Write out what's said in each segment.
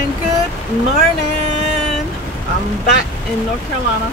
And good morning. I'm back in North Carolina.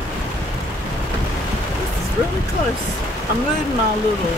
This is really close. I'm moved my little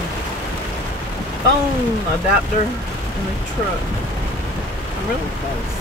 phone adapter in the truck. I'm really close.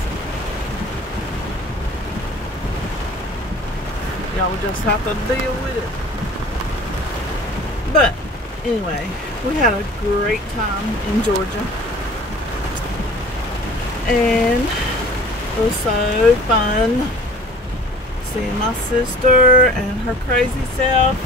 Y'all just have to deal with it. But anyway, we had a great time in Georgia. And was so fun seeing my sister and her crazy self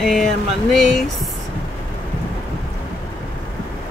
and my niece.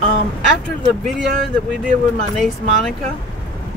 Um, after the video that we did with my niece Monica,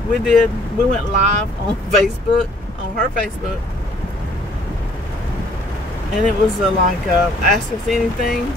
we did we went live on Facebook on her Facebook, and it was uh, like uh, ask us anything.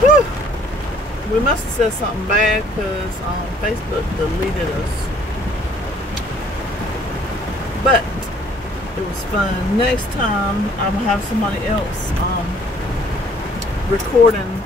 Whew. We must have said something bad because um, Facebook deleted us. But it was fun. Next time, I'm gonna have somebody else um, recording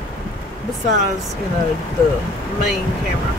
besides, you know, the main camera.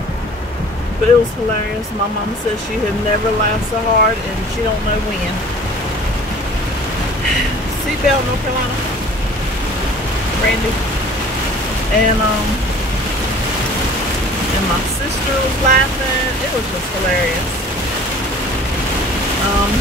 But it was hilarious. My mom said she had never laughed so hard, and she don't know when. Seatbelt, North Carolina. Randy. And um, and my sister was laughing. It was just hilarious. Um,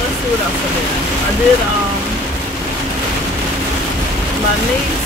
let's see what else I did. I did um my niece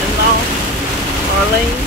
in law, Arlene.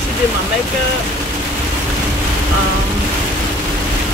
She did my makeup. Um,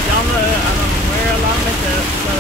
y'all know I don't wear a lot of makeup, so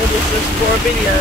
it was just for a video.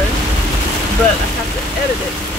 But I have to edit it.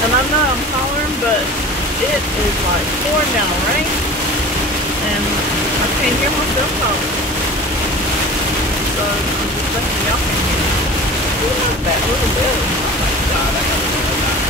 And I know I'm hollering, but it is like pouring down rain. And I can't hear myself talking. So I'm just letting y'all can hear. Ooh, that little belly. Oh my god, I gotta do that.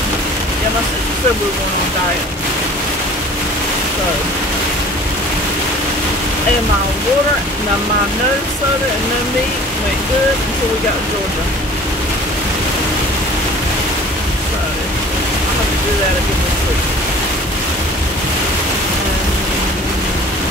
Yeah, my sister said we were going on diet. So and my water, now my no soda and no meat went good until we got to Georgia. So I have to do that again this week. And,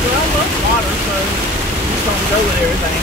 well, I love water, so I'm just gonna go with everything.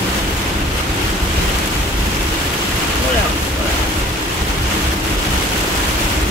What else? What else?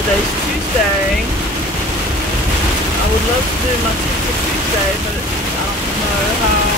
Today's Tuesday. I would love to do my Tuesday Tuesday, but I don't know how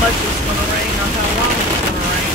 much it's gonna rain or how long it's gonna rain.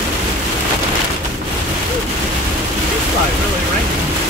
Whew. It's like really raining.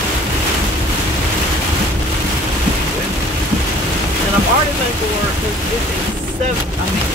And I'm already late for work because it is seven. I mean,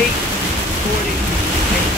eight forty-eight.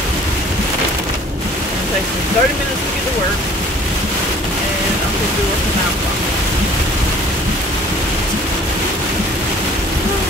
It takes me 30 minutes to get to work, and I'm gonna be working out.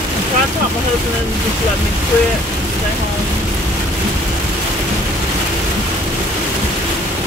I tried to talk my husband and just let me quit stay home.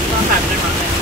Not happening right now.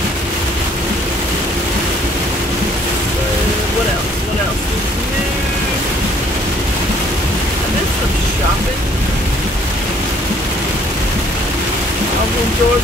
So, what else? What else is new? I did some shopping. I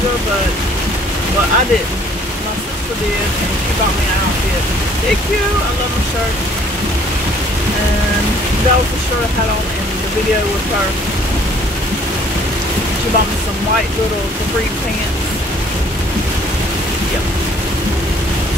was but well, I didn't. My sister did, and she bought me an outfit. Thank you. I love her shirt. And that was the shirt I had on in the video with her. She bought me some white little capri pants. Yep.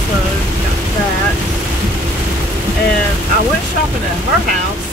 So got that. And I went shopping at her house.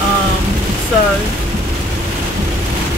Um, so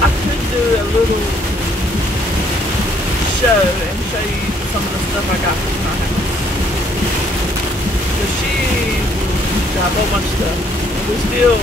I could do a little show and show you some of the stuff I got from my house. Cause she got a whole bunch of stuff. We still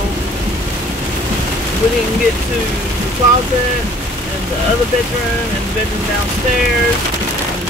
we didn't get to the closet and the other bedroom and the bedroom downstairs and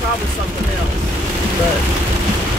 probably something else. But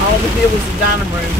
all we did was the dining room.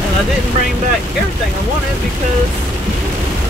And I didn't bring back everything I wanted because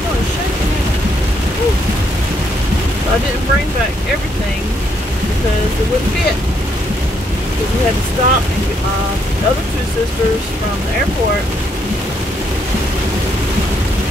gonna shake it. I didn't bring back everything because it wouldn't fit. Because we had to stop and get my other two sisters from the airport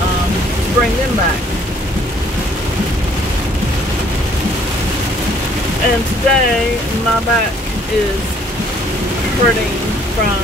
um, to bring them back. And today my back is hurting from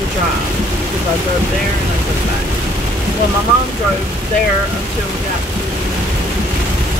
the drive I drove there and I drove back. Well, my mom drove there until we got to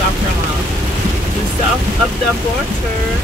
South Carolina, to south of the border.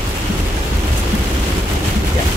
Yeah.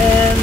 And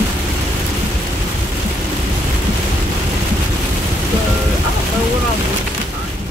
so I don't know what I'm doing tonight.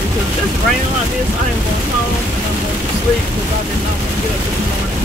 Because if it's raining like this, I am going home and I'm going to sleep because I did not want to get up this morning.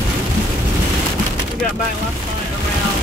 We got back last night around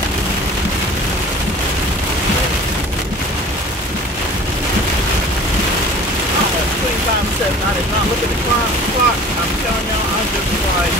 I don't know, and seven. I did not look at the clock. clock. I'm telling y'all, I just like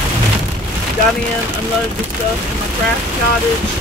got in, unloaded the stuff in my craft cottage,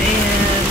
and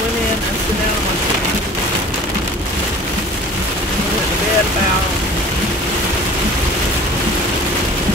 went in and sat down on my chair. And went to bed about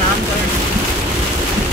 9.30.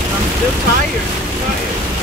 I'm still tired, tired.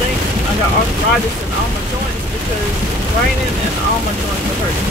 Think I got arthritis in all my joints because it's raining and all my joints are hurting.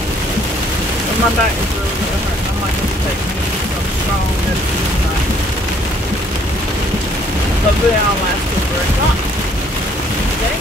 And my back is really, really hurting. I might have to take me some strong medicine tonight. Hopefully I'll last till 3 o'clock. Okay?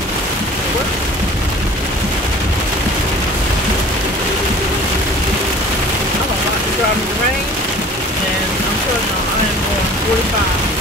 Drive in the rain, and I'm telling you, I am going 45.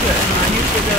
But I usually go,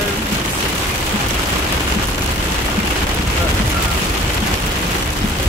but um,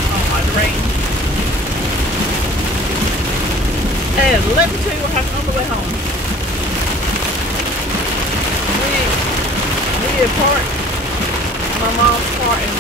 I don't like the rain. And let me tell you what happened on the way home. We, we had parked my mom's car in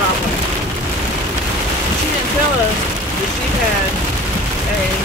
driveway. She didn't tell us that she had a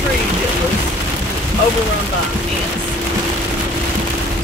tree that was overrun by ants.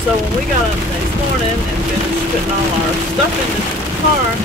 So when we got up the next morning and finished putting all our stuff in the car,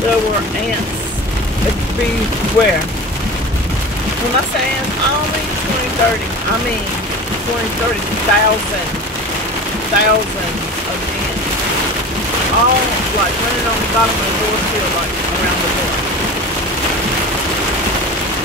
there were ants everywhere. When I say ants, I don't mean 20, 30. I mean 20, 30 thousand, thousands of ants. All like running on the bottom of the door sill, like around the door.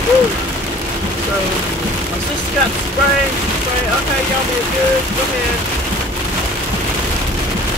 Woo. So my sister got the spray. She sprayed. Okay, y'all did good. Go ahead.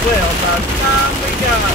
Well, by the time we got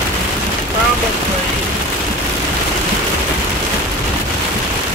probably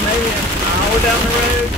maybe an hour down the road,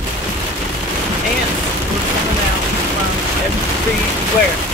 ants were coming out from everywhere.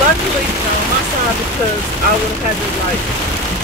Luckily, on my side because I would have had to like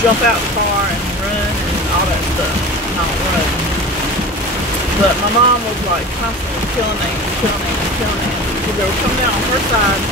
jump out the car and run and all that stuff. Not run. But my mom was like constantly killing ants, killing ants, killing ants. Because they were coming out on her side,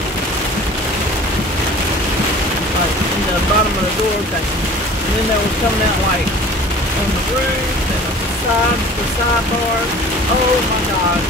like in the bottom of the door thing. And then they were coming out like on the roof and the side, the sidebars. Oh my god.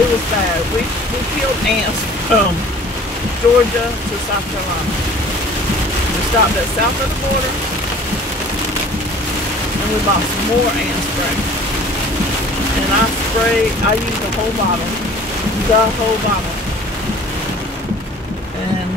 It was bad. We, we killed ants from Georgia to South Carolina. We stopped at south of the border and we bought some more ant spray. And I sprayed, I used the whole bottle. The whole bottle. And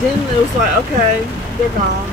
then it was like, okay, they're gone.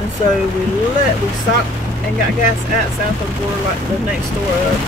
And so we let, we stopped and got gas at South of the border, like the next door up.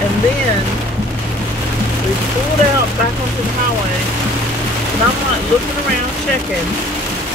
And then we pulled out back onto the highway. And I'm like looking around, checking.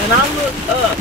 And I look up.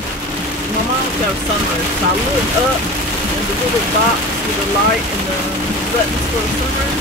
My mom's got a sunroof. So I look up in the little box with the light and the buttons for the sunroof.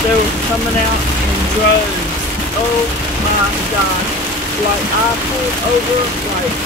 They were coming out in droves. Oh my god. Like I pulled over, like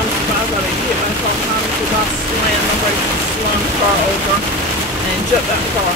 I'm surprised I didn't hit back on time because I slammed the brakes and slung the car over and jumped out the car.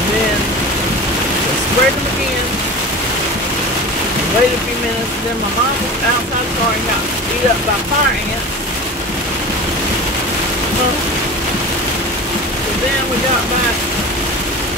And then Sprayed them again. Waited a few minutes, then my mom was outside the car and got beat up by fire ants. So then we got back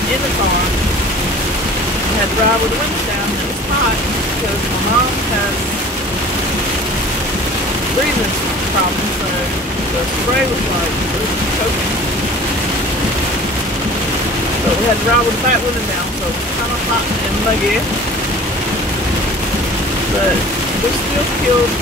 in the car. We had to drive with the windows down. It was hot because my mom has breathing problems, so the spray was like it was choking. So we had to drive with the back window down, so it was kind of hot and muggy. But we still killed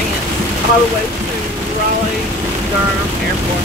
ants all the way to Raleigh Durham Airport.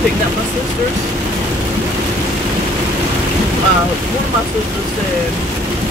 Picked up my sisters. Uh, one of my sisters said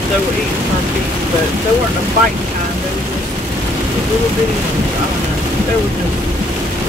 they were eating her feet, but they weren't a biting kind. They were just a little bitty. I don't know. They were just,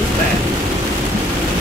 just bad.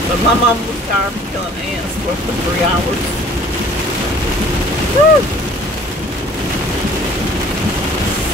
But my mom of killing ants for three hours. Woo!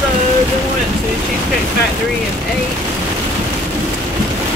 So then we went to the Cheesecake Factory and ate.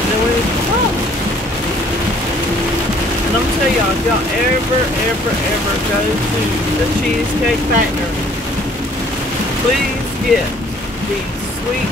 And then we went home. And I'm telling y'all, if y'all ever, ever, ever go to the Cheesecake Factory, please get the sweet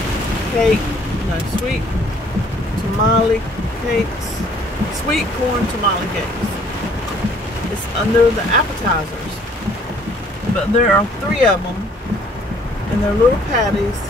cake, no, sweet tamale cakes, sweet corn tamale cakes. It's under the appetizers. But there are three of them, and they're little patties.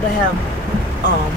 They have um,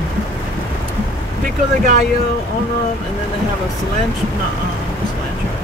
pico de gallo on them, and then they have a cilantro, not um, cilantro,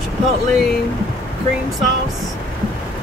chipotle cream sauce,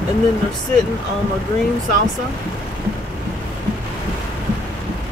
and then they're sitting on a green salsa.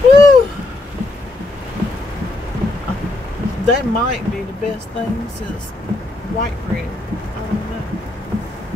Woo! That might be the best thing since white bread. I don't know.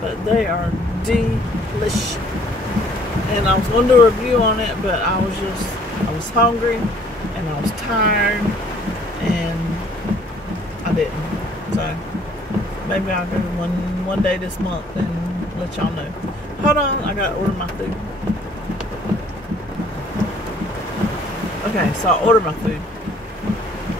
But they are delicious. And I was going to do a review on it, but I was just, I was hungry and I was tired and I didn't. So maybe I'll go one, one day this month and let y'all know. Hold on, I got to order my food. Okay, so I ordered my food.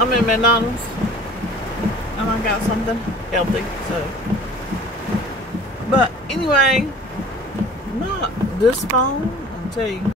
I'm in McDonald's and I got something healthy, so. But anyway, not this phone, I'll tell you.